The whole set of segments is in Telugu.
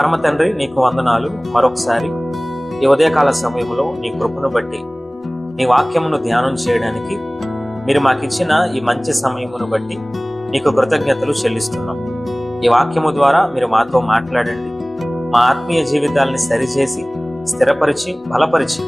పరమ తండ్రి నీకు వందనాలు. మరొకసారి ఈ ఉదయకాల సమయంలో నీ కృపను బట్టి నీ వాక్యమును ధ్యానం చేయడానికి మీరు మాకిచ్చిన ఈ మంచి సమయమును బట్టి నీకు కృతజ్ఞతలు చెల్లిస్తున్నాం. ఈ వాక్యము ద్వారా మీరు మాతో మాట్లాడండి. మా ఆత్మీయ జీవితాల్ని సరిచేసి స్థిరపరిచి బలపరిచి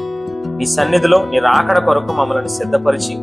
నీ సన్నిధిలో నీ రాకడ కొరకు మమ్మల్ని సిద్ధపరిచి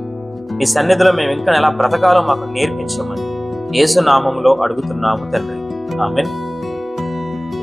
నీ సన్నిధిలో మేము ఇంకా ఎలా బ్రతకాలో మాకు నేర్పించమని యేసు నామములో అడుగుతున్నాము తండ్రి. ఆమెన్.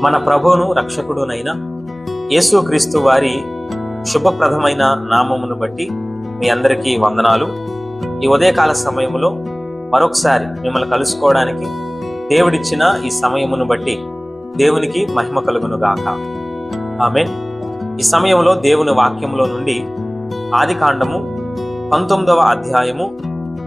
మన ప్రభువును రక్షకుడునైన యేసుక్రీస్తు వారి శుభప్రదమైన నామమును బట్టి మీ అందరికీ వందనాలు. ఈ ఉదయకాల సమయంలో మరొకసారి మిమ్మల్ని కలుసుకోవడానికి దేవుడిచ్చిన ఈ సమయమును బట్టి దేవునికి మహిమ కలుగును గాక ఆమె ఈ సమయంలో దేవుని వాక్యంలో నుండి ఆది కాండము పంతొమ్మిదవ అధ్యాయము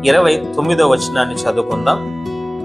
ఇరవై తొమ్మిదవ వచనాన్ని చదువుకుందాం.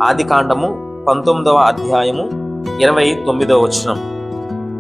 ఆది కాండము పంతొమ్మిదవ అధ్యాయము ఇరవై తొమ్మిదవ వచనం.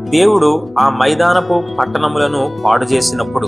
దేవుడు ఆ మైదానపు పట్టణములను పాడు చేసినప్పుడు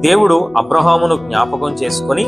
దేవుడు అబ్రహామును జ్ఞాపకం చేసుకొని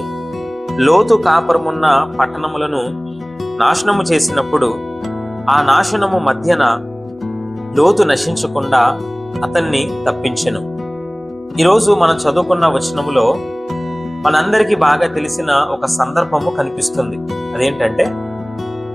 లోతు కాపురమున్న పట్టణములను నాశనము చేసినప్పుడు ఆ నాశనము మధ్యన లోతు నశించకుండా అతన్ని తప్పించెను. ఈరోజు మనం చదువుకున్న వచనములో మనందరికీ బాగా తెలిసిన ఒక సందర్భము కనిపిస్తుంది. అదేంటంటే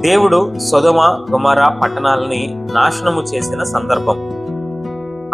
దేవుడు సొదమ గుమర పట్టణాలని నాశనము చేసిన సందర్భం.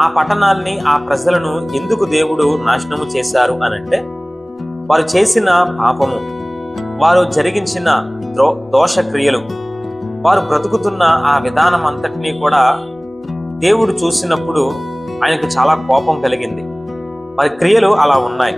ఆ పట్టణాల్ని ఆ ప్రజలను ఎందుకు దేవుడు నాశనము చేశారు అనంటే వారు చేసిన పాపము వారు జరిగించిన ద్రో దోషక్రియలు వారు బ్రతుకుతున్న ఆ విధానం అంతటినీ కూడా దేవుడు చూసినప్పుడు ఆయనకు చాలా కోపం కలిగింది. వారి క్రియలు అలా ఉన్నాయి.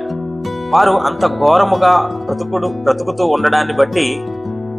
వారు అంత ఘోరముగా బ్రతుకుడు బ్రతుకుతూ ఉండడాన్ని బట్టి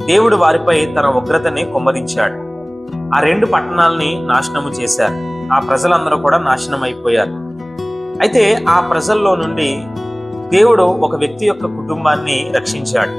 దేవుడు వారిపై తన ఉగ్రతని కుమ్మరించాడు. ఆ రెండు పట్టణాలని నాశనము చేశారు. ఆ ప్రజలందరూ కూడా నాశనం అయిపోయారు అయితే ఆ ప్రజల్లో నుండి దేవుడు ఒక వ్యక్తి యొక్క కుటుంబాన్ని రక్షించాడు.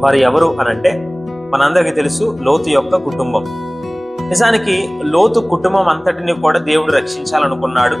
వారు ఎవరు అనంటే మనందరికీ తెలుసు లోతు యొక్క కుటుంబం. నిజానికి లోతు కుటుంబం అంతటిని కూడా దేవుడు రక్షించాలనుకున్నాడు.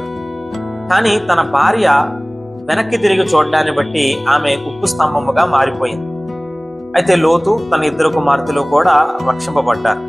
కానీ తన భార్య వెనక్కి తిరిగి చూడడాన్ని బట్టి ఆమె ఉప్పు స్తంభముగా మారిపోయింది. అయితే లోతు తన ఇద్దరు కుమార్తెలు కూడా రక్షింపబడ్డారు.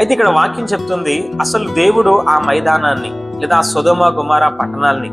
అయితే ఇక్కడ వాక్యం చెప్తుంది అసలు దేవుడు ఆ మైదానాన్ని లేదా సుధమ కుమార పట్టణాల్ని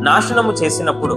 నాశనము చేసినప్పుడు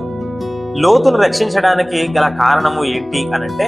లోతును రక్షించడానికి గల కారణము ఏంటి అని అంటే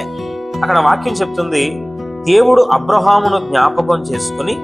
అక్కడ వాక్యం చెప్తుంది దేవుడు అబ్రహామును జ్ఞాపకం చేసుకుని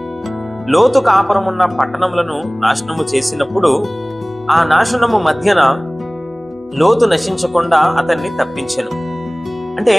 లోతు కాపురమున్న పట్టణములను నాశనము చేసినప్పుడు ఆ నాశనము మధ్యన లోతు నశించకుండా అతన్ని తప్పించను. అంటే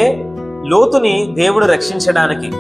లోతుని దేవుడు రక్షించడానికి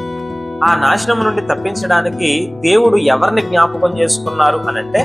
ఆ నాశనము నుండి తప్పించడానికి దేవుడు ఎవరిని జ్ఞాపకం చేసుకున్నారు అనంటే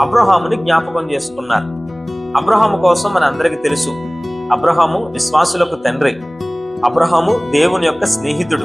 అబ్రహాముని జ్ఞాపకం చేసుకున్నారు. అబ్రహాము కోసం మన అందరికీ తెలుసు అబ్రహాము విశ్వాసులకు తండ్రి అబ్రహాము దేవుని యొక్క స్నేహితుడు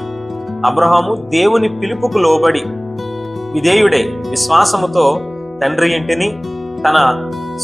అబ్రహాము దేవుని పిలుపుకు లోబడి విధేయుడే విశ్వాసముతో తండ్రి ఇంటిని తన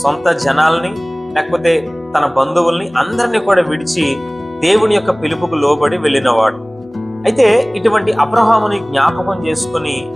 సొంత జనాల్ని లేకపోతే తన బంధువుల్ని అందరినీ కూడా విడిచి దేవుని యొక్క పిలుపుకు లోబడి వెళ్ళినవాడు. అయితే ఇటువంటి అబ్రహాముని జ్ఞాపకం చేసుకుని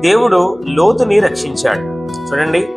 దేవుడు లోతుని రక్షించాడు. చూడండి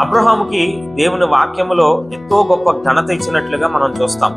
అబ్రహాముకి దేవుని వాక్యములో ఎంతో గొప్ప ఘనత ఇచ్చినట్లుగా మనం చూస్తాం.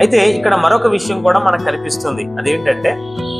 అయితే ఇక్కడ మరొక విషయం కూడా మనకు కనిపిస్తుంది. అదేంటంటే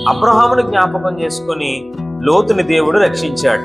అబ్రహామును జ్ఞాపకం చేసుకుని లోతుని దేవుడు రక్షించాడు.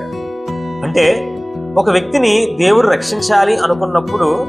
అంటే ఒక వ్యక్తిని దేవుడు రక్షించాలి అనుకున్నప్పుడు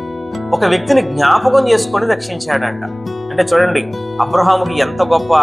ఒక వ్యక్తిని జ్ఞాపకం చేసుకొని రక్షించాడంట. అంటే చూడండి అబ్రహాముకి ఎంత గొప్ప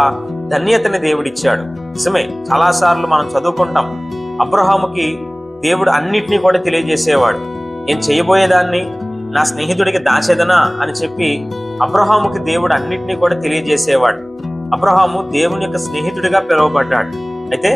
ధన్యతని దేవుడిచ్చాడు. నిజమే చాలాసార్లు మనం చదువుకుంటాం అబ్రహాముకి దేవుడు అన్నిటినీ కూడా తెలియజేసేవాడు. నేను చేయబోయేదాన్ని? నా స్నేహితుడికి దాచేదనా? అని చెప్పి అబ్రహాముకి దేవుడు అన్నిటినీ కూడా తెలియజేసేవాడు. అబ్రహాము దేవుని యొక్క స్నేహితుడిగా పిలువబడ్డాడు. అయితే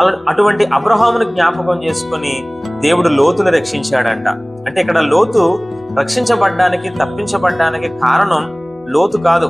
అలా అటువంటి అబ్రహామును జ్ఞాపకం చేసుకొని దేవుడు లోతును రక్షించాడంట. అంటే ఇక్కడ లోతు రక్షించబడ్డానికి తప్పించబడ్డానికి కారణం లోతు కాదు.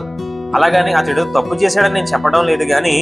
అలాగని అతడు తప్పు చేశాడని నేను చెప్పడం లేదు కానీ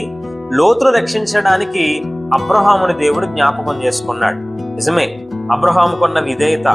లోతును రక్షించడానికి అబ్రహాముని దేవుడు జ్ఞాపకం చేసుకున్నాడు. నిజమే అబ్రహాముకున్న విధేయత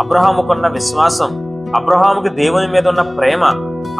అబ్రహాముకున్న విశ్వాసం అబ్రహాముకి దేవుని మీద ఉన్న ప్రేమ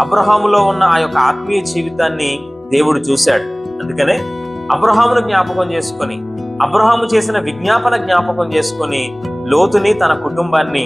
అబ్రహాములో ఉన్న ఆ యొక్క ఆత్మీయ జీవితాన్ని దేవుడు చూశాడు. అందుకనే అబ్రహామును జ్ఞాపకం చేసుకొని అబ్రహాము చేసిన విజ్ఞాపన జ్ఞాపకం చేసుకొని లోతుని తన కుటుంబాన్ని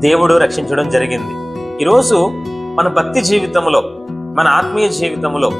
దేవుడు రక్షించడం జరిగింది. ఈరోజు మన భక్తి జీవితంలో మన ఆత్మీయ జీవితంలో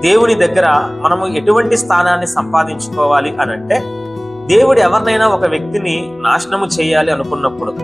దేవుని దగ్గర మనము ఎటువంటి స్థానాన్ని సంపాదించుకోవాలి అని అంటే దేవుడు ఎవరినైనా ఒక వ్యక్తిని నాశనము చేయాలి అనుకున్నప్పుడు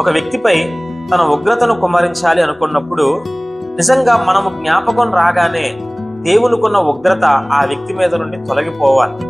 ఒక వ్యక్తిపై తన ఉగ్రతను కుమరించాలి అనుకున్నప్పుడు నిజంగా మనము జ్ఞాపకం రాగానే దేవునికున్న ఉగ్రత ఆ వ్యక్తి మీద నుండి తొలగిపోవాలి.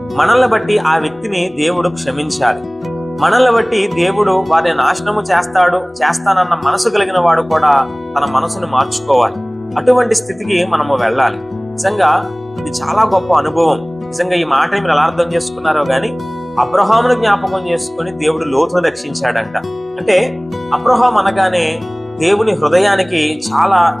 మనల్ని బట్టి ఆ వ్యక్తిని దేవుడు క్షమించాలి. మనల్ని బట్టి దేవుడు వారిని నాశనము చేస్తాడు చేస్తానన్న మనసు కలిగిన వాడు కూడా తన మనసును మార్చుకోవాలి. అటువంటి స్థితికి మనము వెళ్ళాలి. నిజంగా ఇది చాలా గొప్ప అనుభవం. నిజంగా ఈ మాట మీరు ఎలా అర్థం చేసుకున్నారో గాని అబ్రహామును జ్ఞాపకం చేసుకుని దేవుడు లోతును రక్షించాడంట. అంటే అబ్రహాం అనగానే దేవుని హృదయానికి చాలా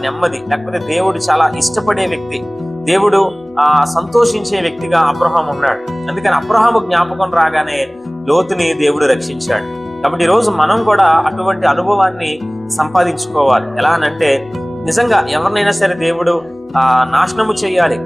నెమ్మది లేకపోతే దేవుడు చాలా ఇష్టపడే వ్యక్తి. దేవుడు ఆ సంతోషించే వ్యక్తిగా అబ్రహాం ఉన్నాడు. అందుకని అబ్రహాము జ్ఞాపకం రాగానే లోతుని దేవుడు రక్షించాడు. కాబట్టి ఈరోజు మనం కూడా అటువంటి అనుభవాన్ని సంపాదించుకోవాలి. ఎలా అనంటే నిజంగా ఎవరినైనా సరే దేవుడు ఆ నాశనము చేయాలి.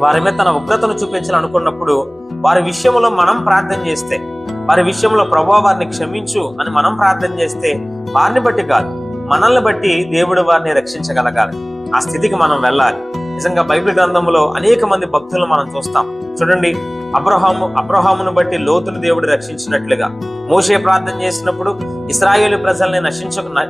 వారి మీద తన ఉగ్రతను చూపించాలనుకున్నప్పుడు వారి విషయంలో మనం ప్రార్థన చేస్తే వారి విషయంలో ప్రభావ వారిని క్షమించు అని మనం ప్రార్థన చేస్తే వారిని బట్టి కాదు మనల్ని బట్టి దేవుడు వారిని రక్షించగలగాలి. ఆ స్థితికి మనం వెళ్ళాలి. నిజంగా బైబిల్ గ్రంథంలో అనేక మంది భక్తులను మనం చూస్తాం. చూడండి అబ్రహాము అబ్రహామును బట్టి లోతును దేవుడు రక్షించినట్లుగా. మోసే ప్రార్థన చేసినప్పుడు ఇస్రాయేలు ప్రజల్ని నశించ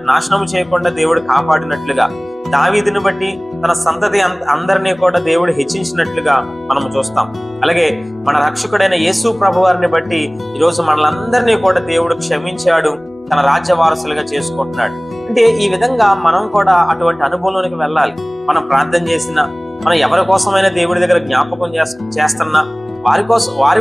నాశనం చేయకుండా దేవుడు కాపాడినట్లుగా. దావీదిని బట్టి తన సంతతి అందరినీ కూడా దేవుడు హెచ్చించినట్లుగా మనం చూస్తాం. అలాగే మన రక్షకుడైన యేసు ప్రభు వారిని బట్టి ఈరోజు మనలందరినీ కూడా దేవుడు క్షమించాడు తన రాజ్య వారసులుగా చేసుకుంటున్నాడు. అంటే ఈ విధంగా మనం కూడా అటువంటి అనుభవంలోనికి వెళ్ళాలి. మనం ప్రార్థన చేసిన మనం ఎవరి కోసమైనా దేవుడి దగ్గర జ్ఞాపకం చేస్తున్నా వారి కోసం వారి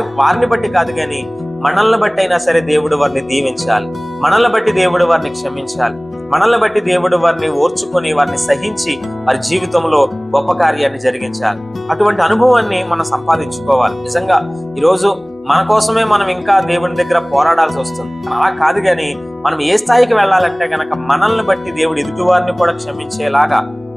వారిని బట్టి కాదు కానీ మనల్ని బట్టి అయినా సరే దేవుడు వారిని దీవించాలి. మనల్ని బట్టి దేవుడు వారిని క్షమించాలి. మనల్ని బట్టి దేవుడు వారిని ఓర్చుకొని వారిని సహించి వారి జీవితంలో గొప్ప కార్యాన్ని జరిగించాలి. అటువంటి అనుభవాన్ని మనం సంపాదించుకోవాలి. నిజంగా ఈరోజు మన కోసమే మనం ఇంకా దేవుని దగ్గర పోరాడాల్సి వస్తుంది. అలా కాదు కానీ మనం ఏ స్థాయికి వెళ్ళాలంటే గనక మనల్ని బట్టి దేవుడు ఎదుటివారిని కూడా క్షమించేలాగా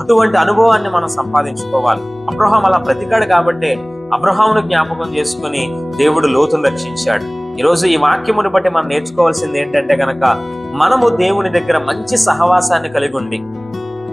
అటువంటి అనుభవాన్ని మనం సంపాదించుకోవాలి. అబ్రహాం అలా బ్రతికాడు కాబట్టి అబ్రహామును జ్ఞాపకం చేసుకుని దేవుడు లోతును రక్షించాడు. ఈరోజు ఈ వాక్యమును బట్టి మనం నేర్చుకోవాల్సింది ఏంటంటే గనక మనము దేవుని దగ్గర మంచి సహవాసాన్ని కలిగి ఉండి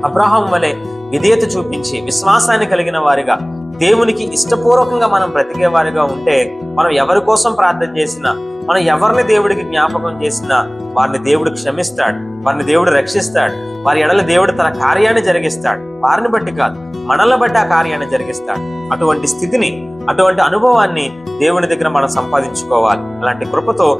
అబ్రహాం వలె విధేయత చూపించి విశ్వాసాన్ని కలిగిన వారిగా దేవునికి ఇష్టపూర్వకంగా మనం బ్రతికే వారిగా ఉంటే మనం ఎవరి కోసం ప్రార్థన చేసినా మనం ఎవరిని దేవుడికి జ్ఞాపకం చేసినా వారిని దేవుడు క్షమిస్తాడు వారిని దేవుడు రక్షిస్తాడు వారి ఎడల దేవుడు తన కార్యాన్ని జరిగిస్తాడు. వారిని బట్టి కాదు మనల్ని బట్టి ఆ కార్యాన్ని జరిగిస్తాడు. అటువంటి స్థితిని అటువంటి అనుభవాన్ని దేవుని దగ్గర మనం సంపాదించుకోవాలి. అలాంటి కృపతో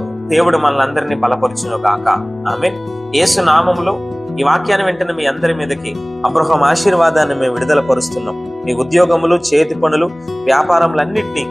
దేవుడు మనల్ని బలపరుచును గాక ఆమె యేసు నామములో ఈ వాక్యాన్ని వెంటనే మీ అందరి మీదకి అబ్రహం ఆశీర్వాదాన్ని మేము విడుదల పరుస్తున్నాం. మీ ఉద్యోగములు చేతి పనులు వ్యాపారములన్నింటినీ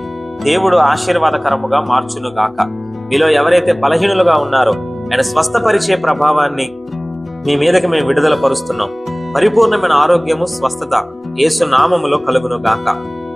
దేవుడు ఆశీర్వాదకరముగా మార్చును గాక మీలో ఎవరైతే బలహీనులుగా ఉన్నారో ఆయన స్వస్థపరిచే ప్రభావాన్ని మీ మీదకి మేము విడుదల పరుస్తున్నాం. పరిపూర్ణమైన ఆరోగ్యము స్వస్థత యేసు నామములో కలుగును గాక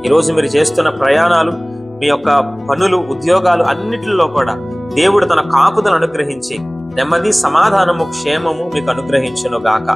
ఈరోజు మీరు చేస్తున్న ప్రయాణాలు మీ యొక్క పనులు ఉద్యోగాలు అన్నిటిలో కూడా దేవుడు తన కాపుదలను అనుగ్రహించి నెమ్మది సమాధానము క్షేమము మీకు అనుగ్రహించును గాక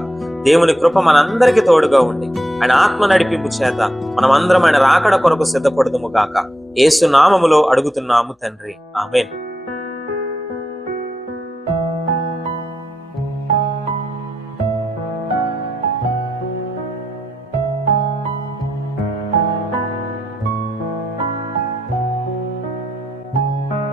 దేవుని కృప మనందరికీ తోడుగా ఉండి ఆయన ఆత్మ నడిపింపు చేత మనమందరం ఆయన రాకడ కొరకు సిద్ధపడదుము గాక. ఏసునామములో అడుగుతున్నాము తండ్రి. ఆమెను.